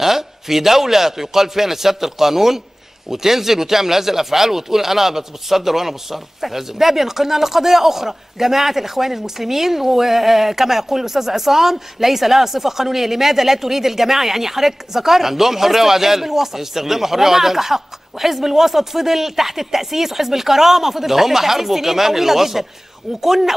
ها في دولة يقال فيها سياده القانون وتنزل وتعمل هذه الأفعال وتقول أنا بت- بتصدر وأنا بتصرف. لازم ده بينقلنا لقضية أخرى. جماعة الإخوان المسلمين وكما يقول الأستاذ عصام ليس لها صفة قانونية. لماذا لا تريد الجماعة؟ يعني حضرتك ذكرت عندهم. حزب الوسط يستخدموا حرية ومعك وعدالة. حق. وحزب الوسط فضل تحت التأسيس وحزب الكرامة فضل تحت حاربوا سنين كمان طويلة الوسط. جدا وكن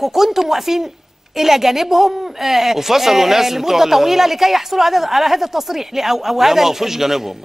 وكنتم واقفين إلى جانبهم آه، وفصلوا آه، ناس ال- طويلة لكي يحصلوا على على هذا التصريح أو لا هذا ما وقفوش جانبهم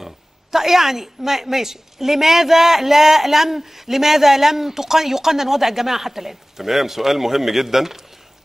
طيب يعني ما ماشي لماذا لا لم لماذا لم يقنن وضع الجماعة حتى الآن؟ تمام سؤال مهم جدا.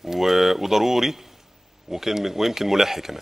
وضروري. ويمكن ملح كمان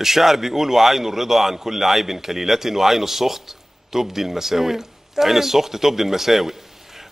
الشاعر بيقول وعين الرضا عن كل عيب كليلة وعين السخط تبدي المساوئ. عين السخط تبدي المساوئ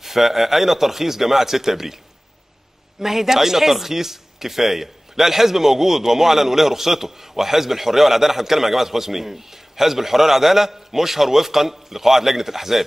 فأين ترخيص جماعة 6 أبريل؟ ما هي ده مش أين حزب ترخيص كفاية؟ لا الحزب موجود ومعلن وله رخصته وحزب الحرية والعدالة إحنا بنتكلم عن جماعة الإخوان المسلمين حزب الحرية والعدالة مشهر وفقا لقواعد لجنة الأحزاب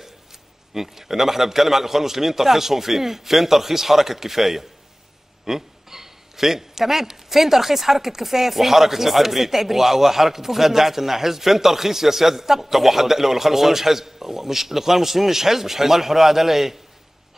م. إنما إحنا بنتكلم عن الإخوان المسلمين ترخيصهم فين؟ فين ترخيص حركة كفاية؟ فين؟ تمام فين ترخيص حركة كفاية فين وحركة ترخيص 6 أبريل. 6 ابريل وحركة كفاية. ادعت إنها حزب فين ترخيص يا سياد طب- طب وحد لو الاخوان المسلمين مش حزب مش الاخوان المسلمين مش حزب مش حزب. أمال الحرية والعداله إيه؟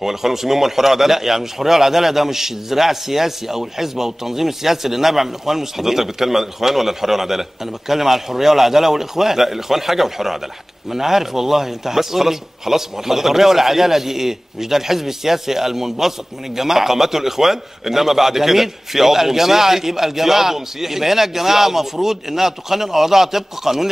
هو الاخوان المسلمين هم الحرية والعدالة؟ لا يعني مش الحريه والعدالة ده مش الذراع السياسي أو الحزب أو التنظيم السياسي اللي نابع من الإخوان المسلمين. حضرتك بتتكلم عن الإخوان ولا الحرية والعدالة؟ أنا بتكلم على الحرية والعدالة والإخوان. لا الإخوان حاجة والحرية والعدالة حاجة. ما أنا عارف والله أنت بس خلاص لي. خلاص ما حضرتك الحرية والعدالة دي إيه؟ مش ده الحزب السياسي المنبسط من الجماعة. أقامته الإخوان إنما بعد كده. في عضو مسيحي يبقى الجماعه يبقى هنا الجماعة عضو- مفروض إنها تقنن اوضاعها طبق قانون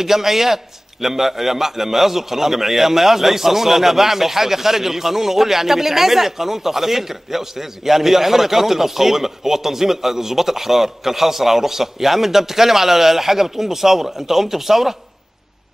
الجمعيات. لما لما لما يصدر قانون جمعيات لما يصدر ليس قانون أنا بعمل حاجة خارج. القانون واقول يعني لماذا- لي قانون على تفصيل؟ فكرة يا أستاذي يعني هي الحركات. المقاومة هو التنظيم الضباط الأحرار كان حاصل على رخصة. يا عم أنت بتتكلم على حاجة بتقوم بثورة. أنت قمت بثورة؟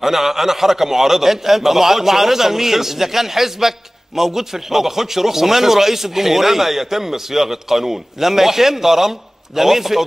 أنا أنا حركة معارضة. أنت أنت معارضة لمين. إذا كان حزبك موجود في الحكم. ما باخدش رخصة من ومنه. رئيس الجمهورية. حينما يتم صياغة قانون لما يتم؟ محترم ده مين في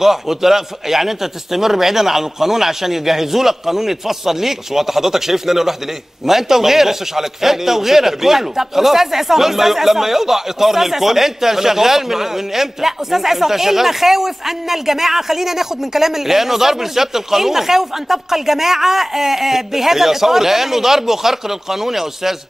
يعني أنت تستمر بعيدا عن القانون عشان يجهزوا لك قانون يتفصل ليك بس هو انت حضرتك شايفني أنا لوحدي ليه؟ ما أنت ما وغيرك تبصش على كفاية أنت وغيرك. كله طب خلاص. أستاذ عصام لما أستاذ لما. يوضع إطار للكل أنت شغال من. من إمتى لا أستاذ عصام إيه المخاوف أن الجماعة خلينا ناخد من كلام الأستاذ ضرب الدين. القانون. إيه المخاوف أن تبقى الجماعة آه، آه، بهذا الإطار. لأنه؟ ضرب وخرق للقانون يا أستاذ.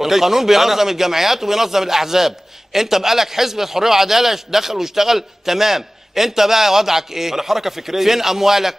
القانون بينظم الجمعيات وبينظم الأحزاب أنت بقالك حزب الحرية والعدالة دخل واشتغل تمام انت بقى وضعك إيه أنا حركة فكرية فين أموالك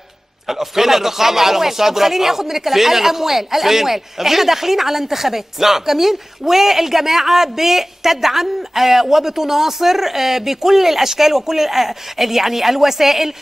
الأفكار فين تخضع على. مصادرك؟ خليني آخد من الكلام الأموال فين؟ الأموال إحنا. داخلين على انتخابات نعم. جميل والجماعة بتدعم آه، وبتناصر آه، بكل الأشكال وكل ال- آه، يعني الوسائل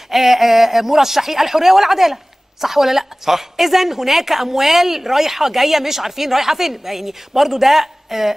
مرشحي الحرية والعدالة صح ولا لأ صح. اذا هناك أموال رايحة جاية مش عارفين رايحة فين يعني برضو ده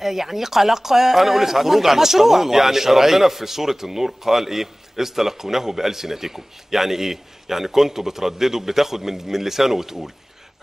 يعني قلق أنا أقول لسعادتك. خروج عن القانون. يعني. ربنا في سورة النور قال إيه إذ تلقونه بألسنتكم يعني إيه يعني كنتوا بترددوا بتاخد من من لسانه وتقول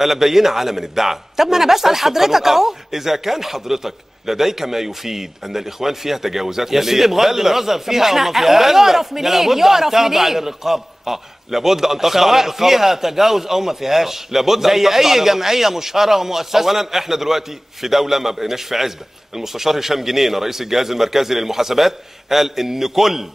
ألا بينة على من ادعى طب ما أنا بسأل حضرتك أهو. إذا كان حضرتك لديك ما يفيد أن الإخوان فيها تجاوزات يا سيدي بغض. النظر فيها ما وما هو يعرف منين؟ لابد يعرف أن تخضع منين؟ للرقابة آه لابد أن تخضع سواء فيها تجاوز أو ما فيهاش لابد أن زي تخضع أي. جمعية مشهرة ومؤسسة اولا إحنا دلوقتي في دولة ما بقيناش في عزبة المستشار هشام جنينه رئيس الجهاز المركزي للمحاسبات قال إن كل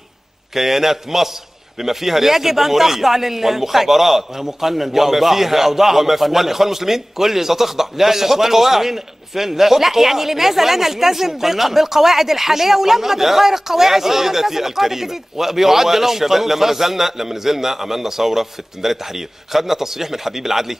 كيانات مصر بما فيها رئاسة يجب أن الجمهورية تخضع لل- والمخابرات وهي مقنن دي وما فيها اوضاع وما في مقننة. والاخوان المسلمين كل ستخضع لا بس حط قواعد المسلمين فين لا لا قواعد. يعني لماذا لا نلتزم. بالقواعد الحالية ولما. تتغير القواعد يا سيدتي الجديده وبيعد لهم قانون لما. نزلنا لما نزلنا عملنا ثورة في ميدان التحرير خدنا تصريح من حبيب العدلي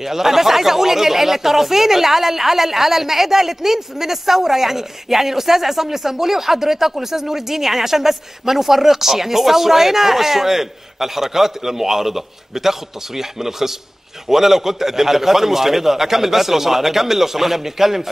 أنا بس عايزة أقول إن الطرفين اللي على ال- على ال- على المائدة الاثنين من الثورة يعني يعني الأستاذ عصام الاسطنبولي وحضرتك والأستاذ نور الدين يعني عشان بس ما نفرقش آه، يعني الثورة هنا هو آه، السؤال الحركات المعارضة بتاخد تصريح من الخصم وأنا لو كنت قدمت الاخوان المسلمين أكمل بس لو سمحت. أكمل لو سمحت إحنا بنتكلم في.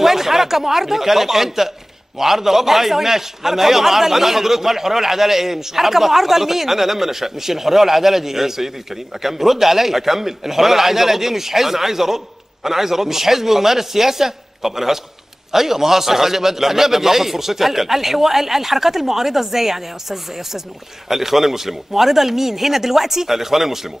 حركة معارضة؟ بنتكلم. أنت معارضة طبعاً. طيب. ماشي. لما هي معارضة معارضة لمين؟ أنا حضرتك. أمال الحرية والعدالة إيه؟ مش حركة معارضة. معارضة لمين؟ أنا لما نشأت. مش الحرية والعدالة دي يا إيه سيدي الكريم أكمل. رد عليا. أكمل. والعدالة أرد. دي مش حزب. أنا عايز أرد. أنا عايز أرد. مش حزب بيمارس سياسة؟ طب أنا هسكت. أيوه ما هو أصل لما لما أخد فرصتي ال- اتكلم الحوا... ال- الحركات المعارضة إزاي يعني يا أستاذ يا أستاذ نور؟ الإخوان المسلمون. معارضة لمين؟ هنا دلوقتي؟ الإخوان المسلمون.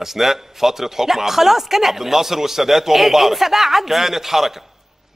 أثناء فترة حكم لا، عبد خلاص كان- عبد الناصر والسادات إيه- ومبارك. انسى بقى عدي. كانت حركة.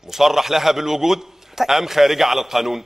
مصرح لها بالوجود. أم خارجة على القانون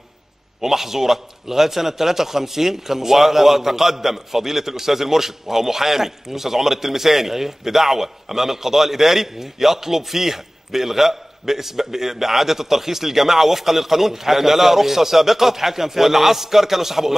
ومحظورة لغاية سنة 53 كان و... وتقدم فضيلة الأستاذ المرشد وهو محامي الأستاذ عمر التلمساني أيوه. بدعوة أمام القضاء الإداري يطلب فيها بإلغاء بإس- ب- بإعادة الترخيص للجماعة وفقا للقانون لأن لها فيها بإيه؟ والعسكر كانوا سحبوا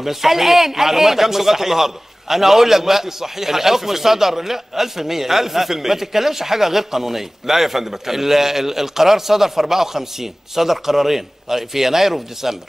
ما اتحكمش. الآن- الآن. معلوماتك ما كانش مش لغاية صحيحة. النهاردة. أنا أقول لك بقى الصحيحة الحكم 1000%. صدر لا 1000% 1000%. ما تتكلمش حاجة غير قانونية. لا يا فندم ال- بتكلم ال- القرار صدر في 54 صدر قرارين في يناير وفي ديسمبر.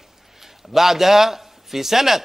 بعدها في سنة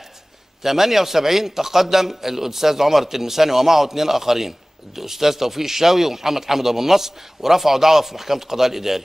78 تقدم الأستاذ عمر التلمساني ومعه اثنين آخرين الأستاذ توفيق الشاوي ومحمد حامد أبو النصر ورفعوا دعوة في محكمة القضاء الإداري.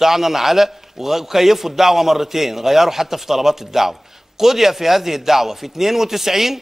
طعنا على وكيفوا الدعوة مرتين غيروا حتى في طلبات الدعوة. قضي في هذه الدعوة في 92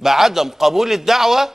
بعدم قبول الدعوة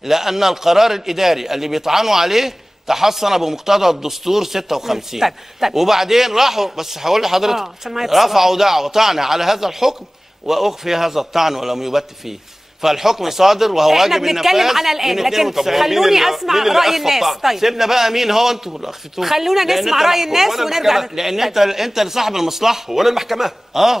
لأن القرار الإداري اللي بيطعنوا عليه تحصن بمقتضى الدستور 56 طيب، طيب. وبعدين راحوا بس هقول آه، لحضرتك يتصل. رفعوا دعوة طعن على هذا الحكم وأخفي هذا الطعن ولم يبت فيه فالحكم صادر وهو إحنا واجب بنتكلم النفاذ عنها الآن من لكن 92. خلوني أسمع رأي الناس؟ طيب. سيبنا بقى مين هو أنتوا اللي أخفتوه؟ خلونا نسمع رأي الناس ونرجع لأن طيب. أنت أنت اللي صاحب المصلحة. هو أنا المحكمة. آه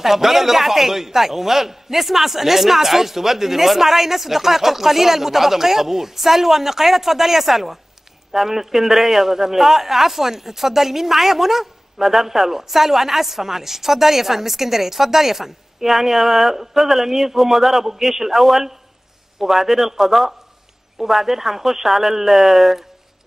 طيب طبعا ده اللي رفع قضية. طيب. نسمع نسمع صوت نسمع. رأي الناس في لكن الدقائق القليلة المتبقية. سلوى من القاهرة اتفضلي يا سلوى. ده من اسكندرية يا مدام ليلى. آه عفوا اتفضلي. مين معايا؟ منى؟ مدام سلوى. سلوى أنا آسفة معلش. اتفضلي يا فندم اسكندرية. اتفضلي يا فندم. يعني يا استاذه لميس هم ضربوا الجيش الأول وبعدين القضاء وبعدين هنخش على ال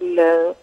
ال-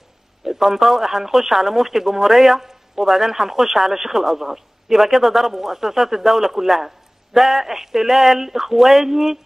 طنطاوي هنخش على مفتي الجمهورية وبعدين هنخش على شيخ الأزهر. يبقى كده ضربوا مؤسسات الدولة كلها. ده احتلال إخواني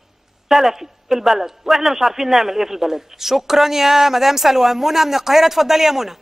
سلفي في البلد وإحنا مش عارفين نعمل إيه في البلد. شكرا يا مدام سلوى. منى من القاهرة اتفضلي يا منى.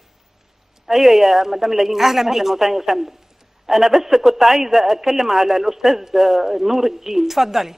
أيوه يا مدام لين أهلاً بيكي. أهلا وسهلا يا فندم. أنا بس كنت عايزة أتكلم على الأستاذ آه، نور الدين. اتفضلي.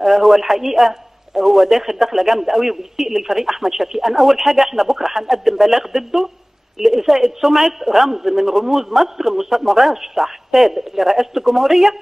آه، هو الحقيقة هو داخل دخلة جامدة قوي وبيسيء للفريق أحمد شفيق. أنا أول حاجة إحنا بكرة هنقدم بلاغ ضده لإساءة سمعة رمز من رموز مصر مرشح سابق لرئاسة الجمهورية.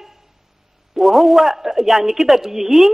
وهو يعني كده بيهين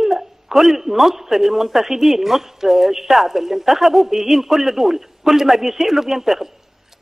كل نص المنتخبين نص الشعب اللي انتخبوا بيهين كل دول. كل ما بيسيء له بينتخب.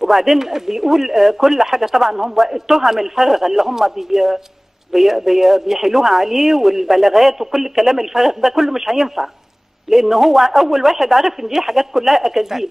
وبعدين بيقول آه، كل حاجة طبعا هم التهم الفارغه اللي هم بي بي بي بيحيلوها عليه والبلاغات وكل الكلام الفارغ ده كله مش هينفع. لأن هو أول واحد عارف إن دي حاجات كلها أكاذيب.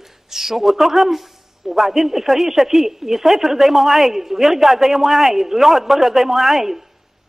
وتهم وبعدين الفريق شفيق يسافر زي ما هو عايز ويرجع زي ما هو عايز ويقعد بره زي ما هو عايز.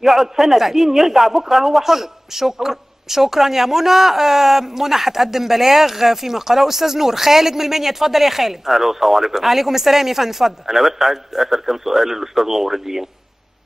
يقعد سنة طيب. سنين يرجع بكرة هو حر. شكرا. شكرا يا منى. آه، منى هتقدم بلاغ فيما قاله أستاذ نور خالد من المنيا اتفضل يا خالد. ألو السلام عليكم. عليكم السلام يا فندم اتفضل. أنا بس عايز أسأل كم سؤال للأستاذ نور الدين.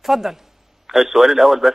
اتفضل. السؤال الأول بس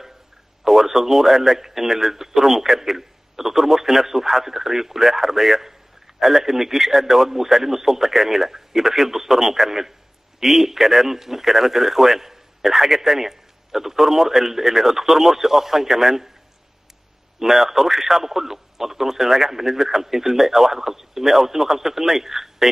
هو الأستاذ نور قال لك إن الدكتور المكبل الدكتور مرسي نفسه في حادثة تخريج الكلية الحربية قال لك إن الجيش أدى واجبه وسليم السلطة كاملة يبقى فيه الدستور مكمل. دي كلام من كلامات الإخوان. الحاجة الثانية الدكتور مر... ال- الدكتور مرسي أصلا كمان ما يختاروش الشعب كله. هو الدكتور مرسي نجح بنسبة 50% أو 51% أو 52%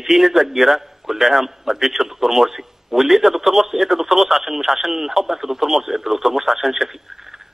في نسبة كبيرة كلها ما ادتش الدكتور مرسي. واللي ادى الدكتور مرسي ادى الدكتور مرسي عشان مش عشان حبا في الدكتور مرسي ادى الدكتور مرسي عشان شفيق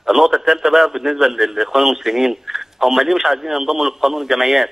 النقطة الثالثه بقى بالنسبة للاخوان المسلمين هم ليه مش عايزين ينضموا لقانون الجمعيات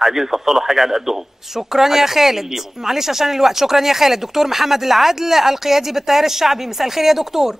عايزين يفصلوا حاجة على قدهم. شكرا يا خالد. معلش عشان الوقت. شكرا يا خالد. دكتور محمد العدل القيادي بالتيار الشعبي. مساء الخير يا دكتور.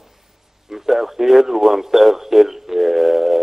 مساء الخير ومساء الخير آه،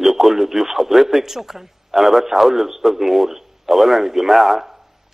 لكل ضيوف حضرتك. شكرا. أنا بس هقول للأستاذ نور اولا يا جماعة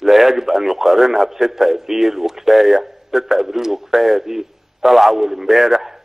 لا يجب أن يقارنها ب 6 إبريل وكفاية. 6 إبريل وكفاية دي طالعه أول إمبارح.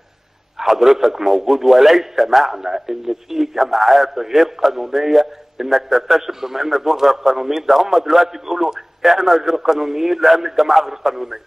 حضرتك موجود وليس معنى إن في جماعات غير قانونية إنك تكتشف بما إن دول غير قانونيين. ده هم دلوقتي بيقولوا إحنا غير قانونيين لأن الجماعة غير قانونية.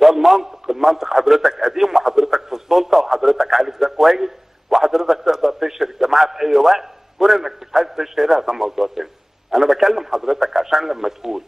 ده المنطق المنطق حضرتك قديم وحضرتك في السلطة وحضرتك عارف ده كويس. وحضرتك تقدر تشهر الجماعة في أي وقت كون إنك مش عايز تشهرها ده موضوع تاني. أنا بكلم حضرتك عشان لما تقول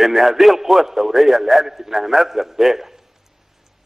إن هذه القوى الثورية اللي قالت إنها نازلة امبارح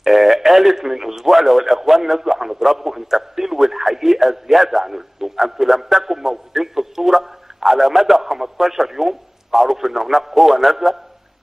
آه قالت من أسبوع لو الإخوان نزلوا هنضربهم انت بتلوي الحقيقة زيادة عن اللزوم. أنتوا لم تكن موجودين في الصورة على مدى 15 يوم. معروف إن هناك قوة نازلة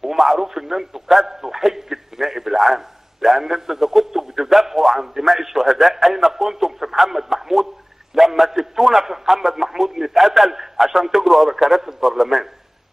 ومعروف إن أنتوا كدتوا حجة النائب العام. لأن أنتوا اذا كنتوا بتدافعوا عن دماء الشهداء اين كنتم في محمد محمود؟ لما سبتونا في محمد محمود نتقتل عشان تجروا ورا كراسي البرلمان.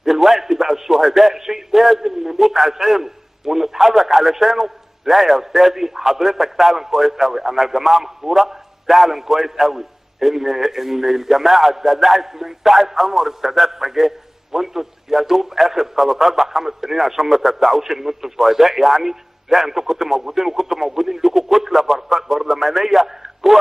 دلوقتي بقى الشهداء شيء لازم نموت عشانه ونتحرك علشانه. لا يا أستاذي حضرتك تعلم كويس قوي أنا الجماعة محظورة تعلم كويس قوي ان إن الجماعة اتدلعت من ساعة أنور السادات ما جه وانتوا يا دوب آخر ثلاث أربع خمس سنين عشان ما تدعوش إن أنتوا شهداء يعني. لا أنتوا كنتوا موجودين وكنتوا موجودين لكم كتلة بر- برلمانية جوه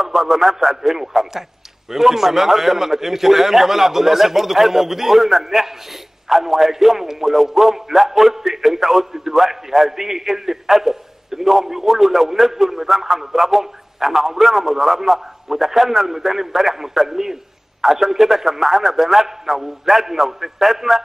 البرلمان في 2005 طيب. ويمكن كمان أيام يمكن أيام جمال عبد الناصر برضه كانوا موجودين. قلنا إن إحنا هنهاجمهم ولو جم لا قلت أنت قلت دلوقتي هذه قلة أدب إنهم يقولوا لو نزلوا الميدان هنضربهم. إحنا عمرنا ما ضربنا. ودخلنا الميدان امبارح مسالمين عشان كده كان معانا بناتنا واولادنا وستاتنا.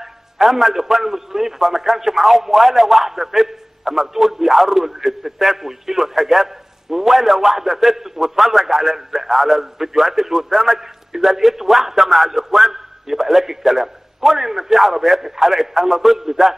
أما الإخوان المسلمين فما كانش معاهم ولا واحدة ست اما بتقول بيعروا الستات ويشيلوا الحجاب ولا واحدة ست واتفرج على على الفيديوهات اللي قدامك إذا لقيت واحدة مع الإخوان يبقى لك الكلام. كون إن في عربيات اتحرقت أنا ضد ده.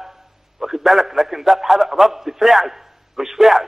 واخد بالك؟ لكن ده اتحرق رد فعل مش فعل.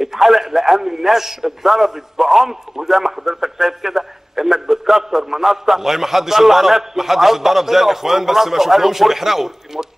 اتحرق لأن الناس اتضربت بعنف وزي ما حضرتك شايف كده إنك بتكسر منصة والله ما حدش اتضرب- ما حدش اتضرب زي في بس ما شفناهمش بيحرقوا.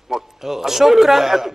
مرسي. شكراً.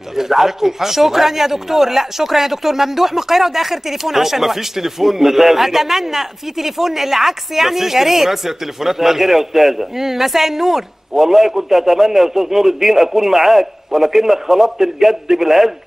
شكرا يا دكتور. لا شكرا يا دكتور. ممدوح من القاهره وده اخر تليفون عشان ما. فيش تليفون. أتمنى في تليفون العكس يعني مفيش يا ريت. تليفونات مساء الخير مالها يا أستاذة. مساء النور. والله كنت أتمنى يا أستاذ نور الدين أكون معاك ولكنك خلطت الجد بالهزل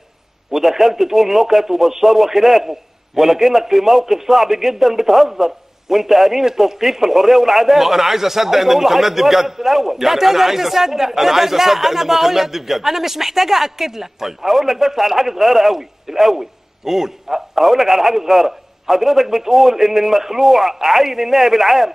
ودخلت تقول نكت وبشار وخلافه ولكنك في موقف صعب جدا بتهزر. وانت امين التثقيف في الحرية والعدالة. ما أنا عايز أصدق إن المكالمات دي بجد. يعني تقدر عايز أص- تصدق. أنا تقدر- عايز أصدق إن المكالمات دي بجد. أنا مش محتاجه اكد لك. طيب. هقول لك بس على حاجة صغيرة قوي الأول. قول. هقول لك على حاجة صغيرة. حضرتك بتقول إن المخلوع عين النائب العام.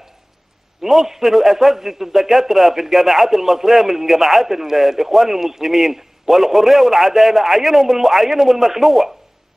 نص الأساتذة الدكاترة في الجامعات المصرية من جامعات ال- الإخوان المسلمين والحرية والعدالة عينهم. عينهم المخلوع.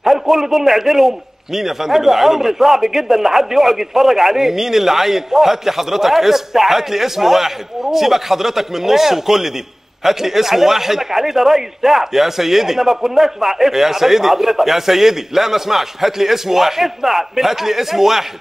هل كل دول نعزلهم؟ مين يا فندم اللي هذا أمر عينه صعب جدا إن حد يقعد يتفرج عليه. مين اللي عين هات لي حضرتك اسم هات لي اسم واحد. سيبك حضرتك من نص. وكل دي. هات لي اسم واحد. عليه ده راي الشعب يا سيدي. إحنا ما كناش مع اسم يا سيدي. حضرتك. يا سيدي. لا ما اسمعش. هات لي اسم واحد. اسمع. هات لي اسم واحد.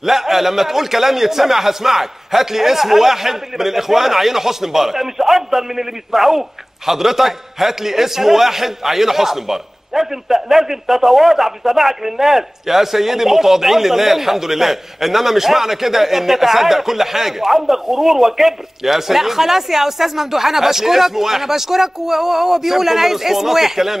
لا لما تقول كلام. يتسمع هسمعك. هات لي اسم واحد من الإخوان. عينه حسني أنت مبارك مش أفضل من اللي بيسمعوك. حضرتك هات لي اسم واحد عينه. حسني مبارك. لازم ت... لازم تتواضع في سماعك للناس يا سيدي متواضعين لله. الحمد لله. إنما مش معنى كده إني بتتعالى اصدق كل حاجة. وعندك غرور وكبر. يا سيدي. لا خلاص يا أستاذ ممدوح أنا بشكرك. أنا بشكرك وهو هو بيقول أنا عايز اسم واحد. الكلام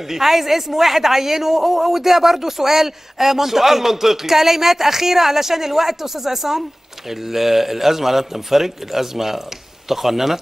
دي. عايز اسم واحد عينه. و- وده برضو سؤال آه، منطقي. سؤال منطقي. كلمات أخيرة علشان الوقت أستاذ عصام. ال- الأزمة لن تنفرج الأزمة تقننت.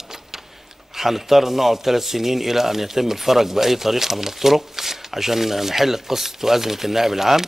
هنضطر نقعد ثلاث سنين إلى أن يتم الفرج بأي طريقة من الطرق عشان نحل قصة وأزمة النائب العام.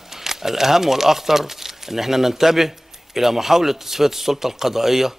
الأهم والأخطر إن إحنا ننتبه إلى محاولة تصفية السلطة القضائية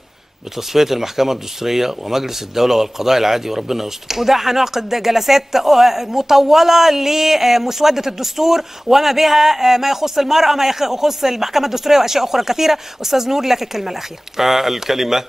بتصفية المحكمة الدستورية ومجلس الدولة والقضاء العادي وربنا يستر. وده هنعقد جلسات آه، مطولة لمسودة الدستور وما بها آه، ما يخص المرأة ما يخ- يخص المحكمة الدستورية وأشياء أخرى كثيرة. أستاذ نور لك الكلمة الأخيرة. آه، الكلمة آه،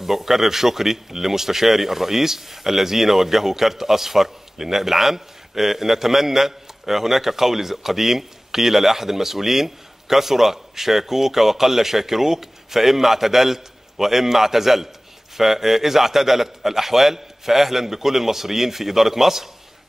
بكرر شكري لمستشاري الرئيس الذين وجهوا كارت أصفر للنائب العام. آه، نتمنى آه، هناك قول قديم قيل لأحد المسؤولين كثر شاكوك وقل شاكروك فإما اعتدلت وإما اعتزلت. فإذا اعتدلت الأحوال فأهلا بكل المصريين في إدارة مصر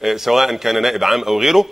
آه، سواء كان نائب عام أو غيره.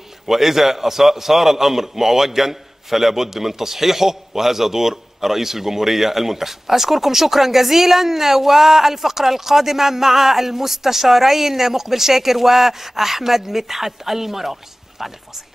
أصا- صار الأمر معوجا فلا بد من تصحيحه وهذا دور رئيس الجمهورية المنتخب. أشكركم شكرا جزيلا والفقرة القادمة مع المستشارين مقبل شاكر وأحمد مدحت المراغي بعد الفاصل.